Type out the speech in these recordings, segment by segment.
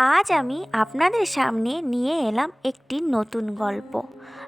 আজ আমি আপনাদের সামনে নিয়ে এলাম একটি নতুন গল্প।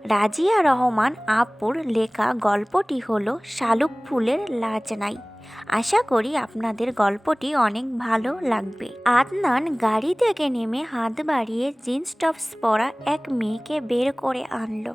রাজিয়া রহমান আপুর লেখা গল্পটি হলো শালুক ফুলের লাজ নাই। আশা করি আপনাদের গল্পটি অনেক ভালো লাগবে। আদনান গাড়ি থেকে নেমে হাত বাড়িয়ে জিন্স টপস পরা এক মেয়েকে বের করে আনলো।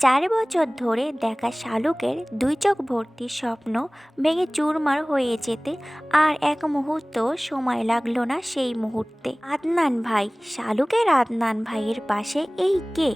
চার বছর ধরে দেখা শালুকের দুই চোখ ভর্তি স্বপ্ন ভেঙে চুরমার হয়ে যেতে আর এক মুহূর্ত সময় লাগল না সেই মুহূর্তে। আদনান ভাই, শালুকের আদনান ভাইয়ের পাশে এই কে?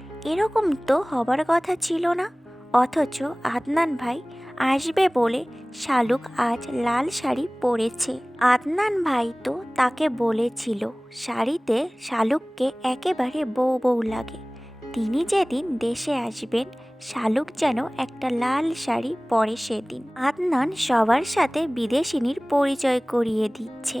এরকম তো হবার কথা ছিল না। অথচ আদনান ভাই আসবে বলে শালুক আজ লাল শাড়ি পরেছে। আদনান ভাই তো তাকে বলেছিল, শাড়িতে শালুককে একেবারে বউ বউ লাগে। তিনি যেদিন দেশে আসবেন, শালুক যেন একটা লাল শাড়ি পরে সেদিন। আদনান সবার সাথে বিদেশিনীর পরিচয় করিয়ে দিচ্ছে।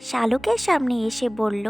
শালুকের সামনে এসে বলল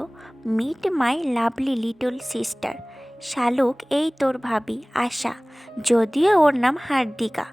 meet my lovely little sister Shaluk, এই তোর ভাবি, আশা। যদিও ওর নাম হার্দিকা,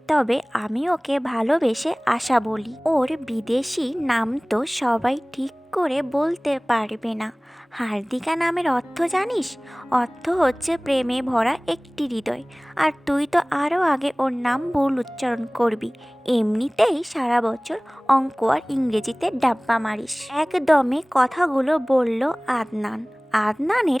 তবে আমি ওকে ভালোবেসে আশা বলি। ওর বিদেশি নাম তো সবাই ঠিক করে বলতে পারবে না। হার্দিকা নামের অর্থ জানিস? অর্থ হচ্ছে প্রেমে ভরা একটি হৃদয়। আর তুই তো আরও আগে ওর নাম ভুল উচ্চারণ করবি। এমনিতেই সারা বছর অঙ্ক আর ইংরেজিতে ডাব্বা মারিস। একদমে কথাগুলো বলল আদনান। আদনানের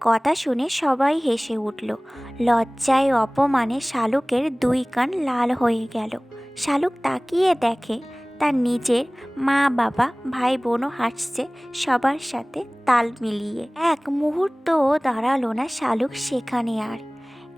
কথা শুনে সবাই হেসে উঠল। লজ্জায় অপমানে শালুকের দুই কান লাল হয়ে গেল। শালুক তাকিয়ে দেখে তার নিজের মা, বাবা, ভাই, বোনও হাসছে সবার সাথে তাল মিলিয়ে। এক মুহূর্তও দাঁড়াল না শালুক সেখানে আর।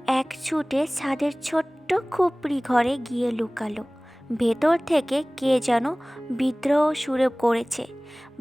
এক ছুটে ছাদের ছোট্ট খুপড়ি ঘরে গিয়ে লুকালো। ভেতর থেকে কে যেন বিদ্রোহ সুরে করেছে।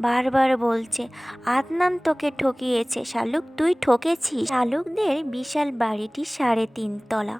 বারবার বলছে, আদনান তোকে ঠকিয়েছে, শালুক, তুই ঠকেছিস? শালুকদের বিশাল বাড়িটি সাড়ে তিন তলা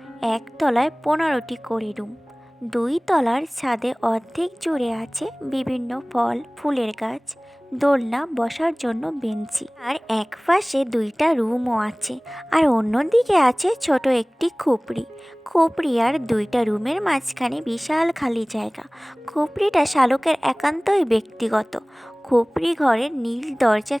একতলায় পনেরোটি করে রুম। দুই তলার ছাদে অর্ধেক জুড়ে আছে বিভিন্ন ফল, ফুলের গাছ, দোলনা বসার জন্য বেঞ্চি। আর এক পাশে দুইটা রুমও আছে আর অন্যদিকে আছে ছোট একটি খুপড়ি। খুপড়ি আর দুইটা রুমের মাঝখানে বিশাল খালি জায়গা। খুপড়িটা শালুকের একান্তই ব্যক্তিগত। খুপড়ি ঘরের নীল দরজায়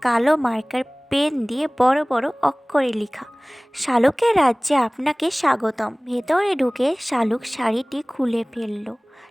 কালো মার্কার পেন দিয়ে বড় বড় অক্ষরে লেখা। শালুকের রাজ্যে আপনাকে স্বাগতম। ভেতরে ঢুকে শালুক শাড়িটি খুলে ফেলল।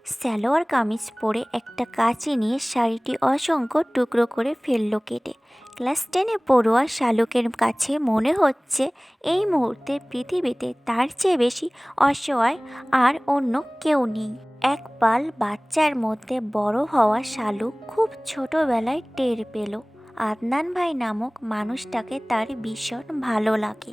স্যালোয়ার কামিজ পরে একটা কাঁচি নিয়ে শাড়িটি অসংখ্য টুকরো করে ফেলল কেটে। ক্লাস টেনে পড়ুয়া শালুকের কাছে মনে হচ্ছে এই মুহূর্তে পৃথিবীতে তার চেয়ে বেশি অসহায় আর অন্য কেউ নেই। এক পাল বাচ্চার মধ্যে বড় হওয়া শালুক খুব ছোটবেলায় টের পেল। আদনান ভাই নামক মানুষটাকে তার ভীষণ ভালো লাগে।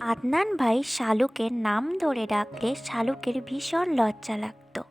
আদনান ভাই শালুকের নাম ধরে ডাকলে শালুকের ভীষণ লজ্জা লাগতো।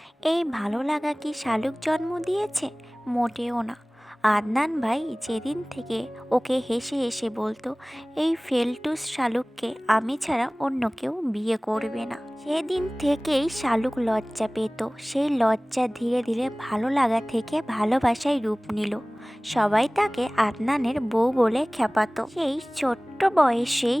এই ভালো লাগা কি শালুক জন্ম দিয়েছে? মোটেও না। আদনান ভাই যেদিন থেকে ওকে হেসে হেসে বলতো, এই ফেলটুস শালুককে আমি ছাড়া অন্য কেউ বিয়ে করবে না। সেদিন থেকেই শালুক লজ্জা পেত। সেই লজ্জা ধীরে ধীরে ভালো লাগা থেকে ভালোবাসায় রূপ নিল। সবাই তাকে আদনানের বউ বলে খেপাতো সেই ছোট্ট বয়সেই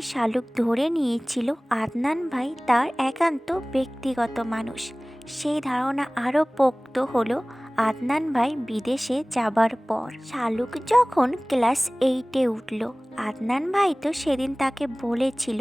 শালুক ধরে নিয়েছিল আদনান ভাই তার একান্ত ব্যক্তিগত মানুষ। সেই ধারণা আরও পোক্ত হলো আদনান ভাই বিদেশে যাবার পর শালুক যখন ক্লাস এইটে উঠল, আদনান ভাই তো সেদিন তাকে বলেছিল,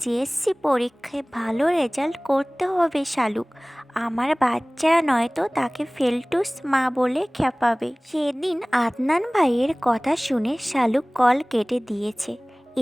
জিএসসি পরীক্ষায় ভালো রেজাল্ট করতে হবে শালুক। আমার বাচ্চারা নয়তো তাকে ফেলটুস মা বলে খেপাবে সেদিন আদনান ভাইয়ের কথা শুনে শালুক কল কেটে দিয়েছে,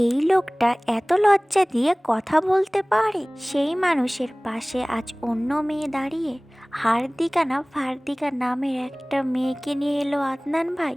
এই লোকটা এত লজ্জা দিয়ে কথা বলতে পারে? সেই মানুষের পাশে আজ অন্য মেয়ে দাঁড়িয়ে হার্দিকা না ফার্দিকা নামের একটা মেয়েকে নিয়ে এলো আদনান ভাই।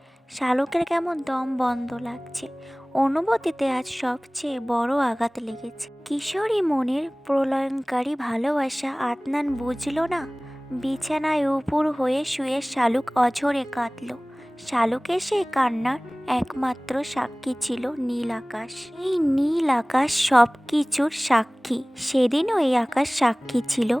শালুকের কেমন দম বন্ধ লাগছে। অনুভূতিতে আজ সবচেয়ে বড় আঘাত লেগেছে। কিশোরী মনের প্রলয়ঙ্কারী ভালোবাসা আদনান বুঝল না। বিছানায় উপুর হয়ে শুয়ে শালুক অঝরে কাঁদল। শালুকের সেই কান্নার একমাত্র সাক্ষী ছিল নীল আকাশ। এই নীল আকাশ সব কিছুর সাক্ষী। সেদিনও এই আকাশ সাক্ষী ছিল।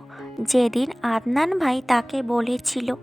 যেদিন আদনান ভাই তাকে বলেছিল,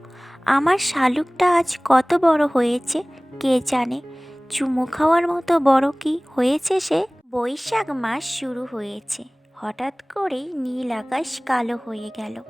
আমার শালুকটা আজ কত বড় হয়েছে, কে জানে? চুমু খাওয়ার মতো বড় কি হয়েছে সে? বৈশাখ মাস শুরু হয়েছে। হঠাৎ করেই নীল আকাশ কালো হয়ে গেল।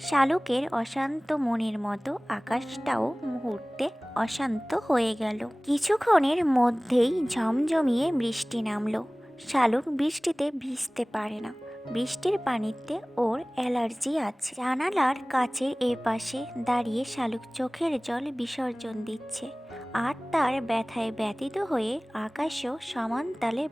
শালুকের অশান্ত মনের মতো আকাশটাও মুহূর্তে অশান্ত হয়ে গেল। কিছুক্ষণের মধ্যেই ঝমঝমিয়ে বৃষ্টি নামলো। শালুক বৃষ্টিতে ভিজতে পারে না। বৃষ্টির পানিতে ওর অ্যালার্জি আছে। জানালার কাছের এ পাশে দাঁড়িয়ে শালুক চোখের জল বিসর্জন দিচ্ছে। আর তার ব্যথায় ব্যতীত হয়ে আকাশও সমান তালে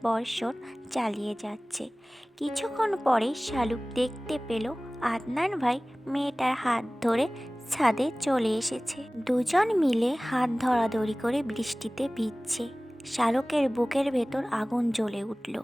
বর্ষণ চালিয়ে যাচ্ছে। কিছুক্ষণ পরে শালুক দেখতে পেল আদনান ভাই মেয়েটার হাত ধরে ছাদে চলে এসেছে। দুজন মিলে হাত ধরাধরি করে বৃষ্টিতে ভিজছে। শালকের বুকের ভেতর আগুন জ্বলে উঠল।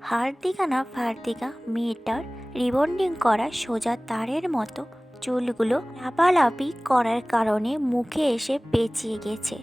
হাড়দিঘা না ফাড়দিঘা মেয়েটার রিবন্ডিং করা সোজা তারের মতো চুলগুলো লাপালাপি করার কারণে মুখে এসে পেঁচিয়ে গেছে।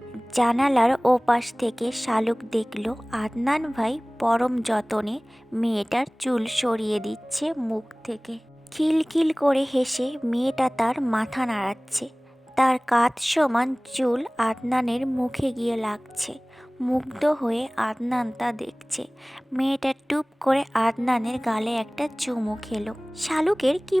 জানালার ওপাশ থেকে শালুক দেখল আদনান ভাই পরম যতনে মেয়েটার চুল সরিয়ে দিচ্ছে মুখ থেকে। খিলখিল করে হেসে মেয়েটা তার মাথা নাড়াচ্ছে। তার কাত সমান চুল আদনানের মুখে গিয়ে লাগছে। মুগ্ধ হয়ে আদনান তা দেখছে। মেয়েটা টুপ করে আদনানের গালে একটা চুমু খেলো। শালুকের কি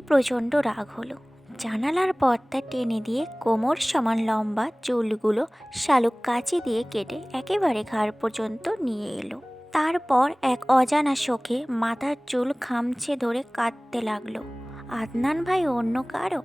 প্রচণ্ড রাগ হলো। জানালার পর্দা টেনে দিয়ে কোমর সমান লম্বা চুলগুলো শালুক কাঁচি দিয়ে কেটে একেবারে ঘাড় পর্যন্ত নিয়ে এলো। তারপর এক অজানা শোকে মাথার চুল খামছে ধরে কাঁদতে লাগল। আদনান ভাই অন্য কারও?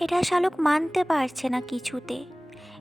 এটা শালুক মানতে পারছে না কিছুতে।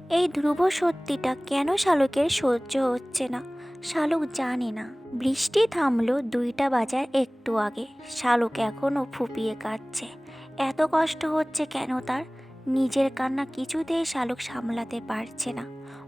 এই ধ্রুব সত্যিটা কেন শালুকের সহ্য হচ্ছে না? শালুক জানে না। বৃষ্টি থামলো দুইটা বাজার একটু আগে। শালুক এখনও ফুপিয়ে কাঁদছে। এত কষ্ট হচ্ছে কেন তার? নিজের কান্না কিছুতেই শালুক সামলাতে পারছে না।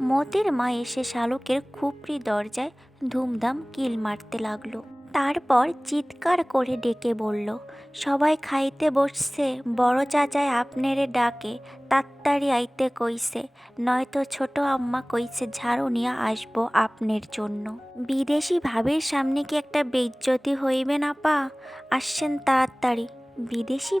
মতির মা এসে শালুকের খুপড়ি দরজায় ধুমধাম কিল মারতে লাগল। তারপর চিৎকার করে ডেকে বলল, সবাই খাইতে বসছে, বড় চাচায় আপনারে ডাকে তাত্তারি আইতে কইছে, নয়তো ছোট আম্মা কইছে ঝাড়ু নিয়ে আসব আপনার জন্য। বিদেশি ভাবির সামনে কি একটা বেজ্জতি হইবে না পা? আসছেন তাড়াতাড়ি। বিদেশি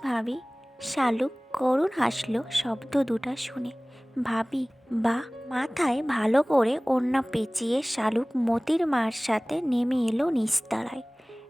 ভাবি শালুক করুণ হাসলো, শব্দ দুটা শুনে। ভাবি বা মাথায় ভালো করে ওড়না পেঁচিয়ে শালুক মতির মার সাথে নেমে এলো নিস্তারায়।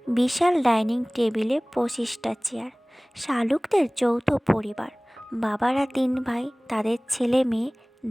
বিশাল ডাইনিং টেবিলে পঁচিশটা চেয়ার, শালুকদের যৌথ পরিবার। বাবারা তিন ভাই, তাদের ছেলে মেয়ে,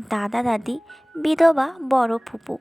দাদা দাদি, বিধবা, বড় ফুপু।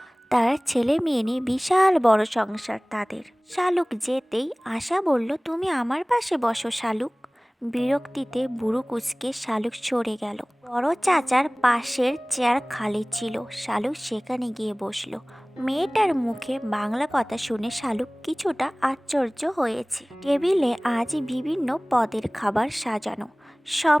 তার ছেলে মেয়ে নিয়ে বিশাল বড় সংসার তাদের। শালুক যেতেই আশা বলল, তুমি আমার পাশে বসো, শালুক। বিরক্তিতে বুড়ো কুচকে শালুক সরে গেল। বড় চাচার পাশের চেয়ার খালি ছিল। শালুক সেখানে গিয়ে বসল। মেয়েটার মুখে বাংলা কথা শুনে শালুক কিছুটা আশ্চর্য হয়েছে। টেবিলে আজ বিভিন্ন পদের খাবার সাজানো। সব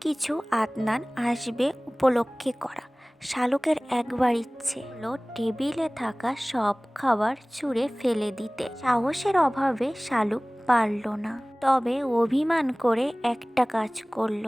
কিছু আদনান আসবে উপলক্ষে করা। শালুকের একবার ইচ্ছে হলো টেবিলে থাকা সব খাবার ছুঁড়ে ফেলে দিতে। সাহসের অভাবে শালুক পারল না। তবে অভিমান করে একটা কাজ করল।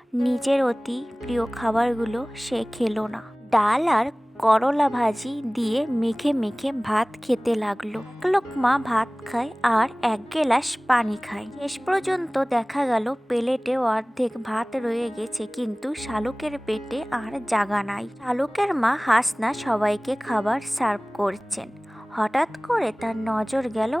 নিজের অতি প্রিয় খাবারগুলো সে খেলো না। ডাল আর করলা ভাজি দিয়ে মেখে মেখে ভাত খেতে লাগল। এক লোকমা ভাত খায় আর এক গেলাস পানি খায়। শেষ পর্যন্ত দেখা গেল প্লেটে অর্ধেক ভাত রয়ে গেছে, কিন্তু শালুকের পেটে আর জাগা নাই। শালুকের মা হাসনা সবাইকে খাবার সার্ভ করছেন। হঠাৎ করে তার নজর গেল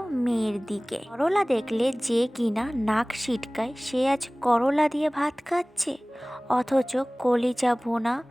মেয়ের দিকে। করলা দেখলে যে কিনা নাক সিটকায় সে আজ করলা দিয়ে ভাত খাচ্ছে। অথচ কলিজা ভোনা,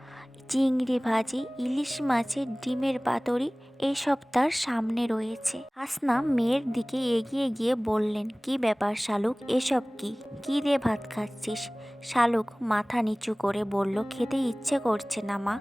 চিংড়ি ভাজি, ইলিশ মাছের ডিমের পাতুরি, এসব তার সামনে রয়েছে। হাসনা মেয়ের দিকে এগিয়ে গিয়ে বললেন, কি ব্যাপার শালুক, এসব কি? কি দিয়ে ভাত খাচ্ছিস? শালুক মাথা নিচু করে বলল, খেতে ইচ্ছে করছে না মা।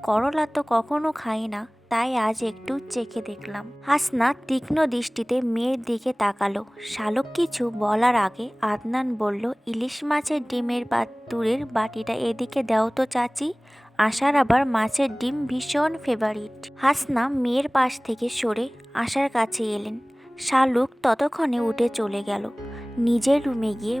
করলা তো কখনো খাই না। তাই আজ একটু চেখে দেখলাম। হাসনা তীক্ষ্ণ দৃষ্টিতে মেয়ের দিকে তাকালো। শালক কিছু বলার আগে আদনান বলল, ইলিশ মাছের ডিমের বা পাতুরের বাটিটা এদিকে দাও তো চাচি। আশার আবার মাছের ডিম ভীষণ ফেভারিট হাসনা মেয়ের পাশ থেকে সরে আশার কাছে এলেন। শালুক ততক্ষণে উঠে চলে গেল। নিজের রুমে গিয়ে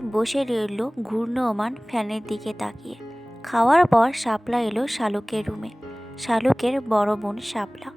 বসে রইল ঘূর্ণমান ফ্যানের দিকে তাকিয়ে। খাওয়ার পর শাপলা এলো শালুকের রুমে। শালুকের বড় বোন শাপলা।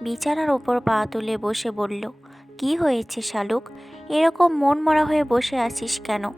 বিছানার ওপর পা তুলে বসে বলল, কি হয়েছে শালুক? এরকম মন মরা হয়ে বসে আছিস কেন?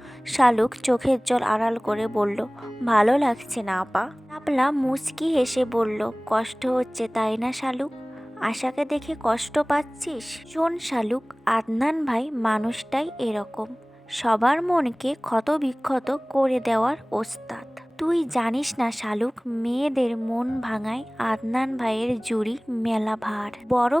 শালুক চোখের জল আড়াল করে বলল, ভালো লাগছে না, আপা। শাপলা মুচকি হেসে বলল, কষ্ট হচ্ছে তাই না শালুক? আশাকে দেখে কষ্ট পাচ্ছিস? শোন শালুক, আদনান ভাই মানুষটাই এরকম। সবার মনকে ক্ষতবিক্ষত করে দেওয়ার ওস্তাদ। তুই জানিস না শালুক, মেয়েদের মন ভাঙায় আদনান ভাইয়ের জুড়ি মেলা ভার। বড়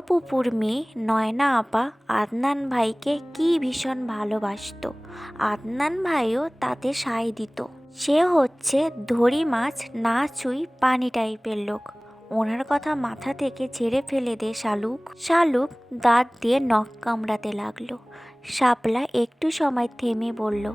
পুপুর মেয়ে, নয়না আপা, আদনান ভাইকে কি ভীষণ ভালোবাসতো। আদনান ভাইও তাতে সায় দিত। সে হচ্ছে ধরি মাছ না ছুঁই পানি টাইপের লোক। ওনার কথা মাথা থেকে ঝেড়ে ফেলে দে শালুক। শালুক দাঁত দিয়ে নখ কামড়াতে লাগল। শাপলা একটু সময় থেমে বলল,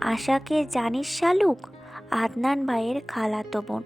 আশাকে জানিস শালুক? আদনান ভাইয়ের খালাতো বোন।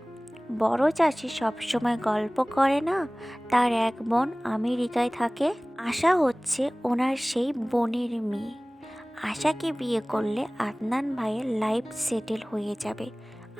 বড় চাষি সবসময় গল্প করে না, তার এক বোন আমেরিকায় থাকে। আশা হচ্ছে ওনার সেই বোনের মেয়ে। আশাকে বিয়ে করলে আদনান ভাইয়ের লাইফ সেটেল হয়ে যাবে।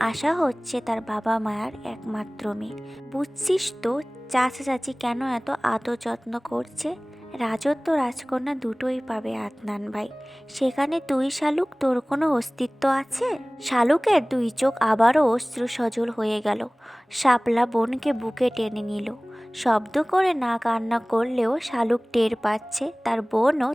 আশা হচ্ছে তার বাবা মায়ের একমাত্র মেয়ে। বুঝছিস তো চাচা চাচি কেন এত আদর যত্ন করছে? রাজত্ব রাজকন্যা দুটোই পাবে আদনান ভাই। সেখানে তুই শালুক তোর কোনো অস্তিত্ব আছে? শালুকের দুই চোখ আবারও অশ্রু সজল হয়ে গেল। শাপলা বোনকে বুকে টেনে নিল। শব্দ করে না কান্না করলেও শালুক টের পাচ্ছে, তার বোনও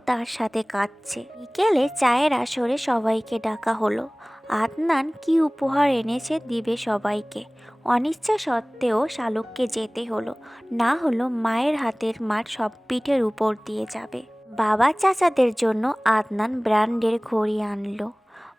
তার সাথে কাঁদছে। বিকেলে চায়ের আসরে সবাইকে ডাকা হলো। আদনান কি উপহার এনেছে দিবে সবাইকে। অনিচ্ছা সত্ত্বেও শালুককে যেতে হলো। না হলো মায়ের হাতের মার সব পিঠের উপর দিয়ে যাবে। বাবা চাচাদের জন্য আদনান ব্র্যান্ডের ঘড়ি আনলো।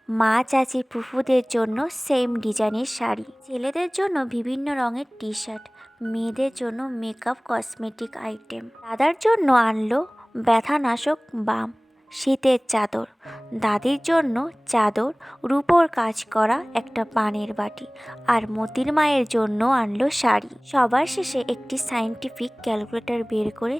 মা চাচি ফুফুদের জন্য সেম ডিজাইনের শাড়ি। ছেলেদের জন্য বিভিন্ন রঙের টি শার্ট মেয়েদের জন্য মেকআপ কসমেটিক আইটেম। দাদার জন্য আনলো ব্যথানাশক বাম। শীতের চাদর। দাদির জন্য চাদর, রূপোর কাজ করা একটা পানের বাটি আর মতির মায়ের জন্য আনলো শাড়ি। সবার শেষে একটি সায়েন্টিফিক ক্যালকুলেটর বের করে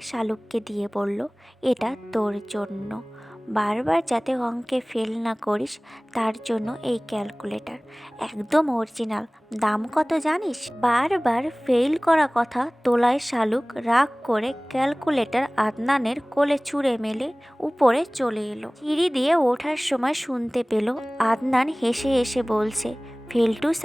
শালুককে দিয়ে বলল, এটা তোর জন্য। বারবার যাতে অঙ্কে ফেল না করিস, তার জন্য এই ক্যালকুলেটর একদম অরিজিনাল দাম কত জানিস? বারবার ফেল করা কথা তোলায় শালুক রাগ করে ক্যালকুলেটর আদনানের কোলে চুড়ে মেলে উপরে চলে এলো। সিঁড়ি দিয়ে ওঠার সময় শুনতে পেল, আদনান হেসে হেসে বলছে ফেলটুস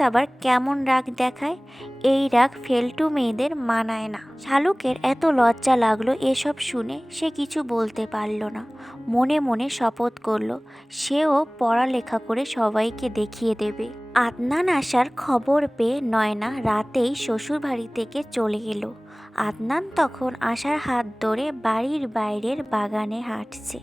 আবার কেমন রাগ দেখায়? এই রাগ ফেলটু মেয়েদের মানায় না। শালুকের এত লজ্জা লাগল এসব শুনে, সে কিছু বলতে পারল না। মনে মনে শপথ করল, সেও পড়ালেখা করে সবাইকে দেখিয়ে দেবে। আদনান আসার খবর পেয়ে নয়না রাতেই শ্বশুরবাড়ি থেকে চলে এলো। আদনান তখন আশার হাত ধরে বাড়ির বাইরের বাগানে হাঁটছে।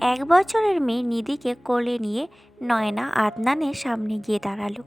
এক বছরের মেয়ে নিধিকে কোলে নিয়ে নয়না আদনানের সামনে গিয়ে দাঁড়াল।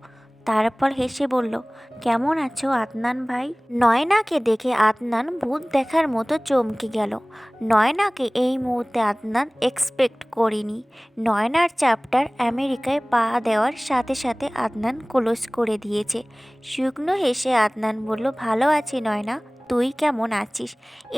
তারপর হেসে বলল, কেমন আছো আদনান ভাই? নয়নাকে দেখে আদনান ভূত দেখার মতো চমকে গেল। নয়নাকে এই মুহূর্তে আদনান এক্সপেক্ট করিনি। নয়নার চ্যাপ্টার আমেরিকায় পা দেওয়ার সাথে সাথে আদনান ক্লোজ করে দিয়েছে। শুকনো হেসে আদনান বলল, ভালো আছি নয়না। তুই কেমন আছিস?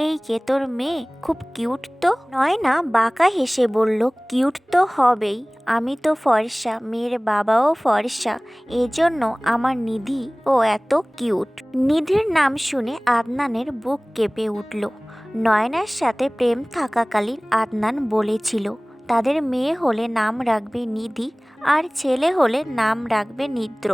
এই কে তোর মেয়ে? খুব কিউট তো? নয়না বাঁকা হেসে বলল, কিউট তো হবেই। আমি তো ফর্সা, মেয়ের বাবাও ফর্সা। এজন্য আমার নিধি ও এত কিউট। নিধির নাম শুনে আদনানের বুক কেঁপে উঠল। নয়নার সাথে প্রেম থাকাকালীন আদনান বলেছিল, তাদের মেয়ে হলে নাম রাখবে নিধি, আর ছেলে হলে নাম রাখবে নিদ্র।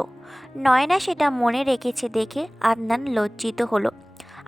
নয়না সেটা মনে রেখেছে দেখে আদনান লজ্জিত হলো।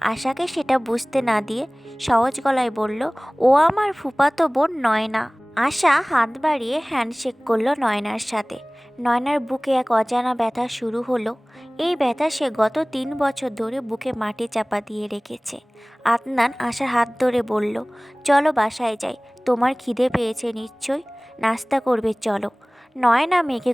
আশাকে সেটা বুঝতে না দিয়ে সহজ গলায় বলল, ও আমার ফুপাতো বোন নয়না। আশা হাত বাড়িয়ে হ্যান্ডশেক করল নয়নার সাথে। নয়নার বুকে এক অজানা ব্যথা শুরু হলো। এই ব্যথা সে গত তিন বছর ধরে বুকে মাটি চাপা দিয়ে রেখেছে। আদনান আশার হাত ধরে বলল, চলো বাসায় যাই, তোমার খিদে পেয়েছে নিশ্চয় নাস্তা করবে, চলো। নয়না মেয়েকে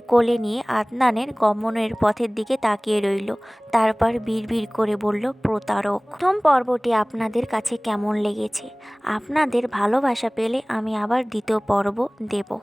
কোলে নিয়ে আদনানের গমনের পথের দিকে তাকিয়ে রইল। তারপর বিড়বিড় করে বলল, প্রতারক, প্রথম পর্বটি আপনাদের কাছে কেমন লেগেছে? আপনাদের ভালোবাসা পেলে আমি আবার দ্বিতীয় পর্ব দেব।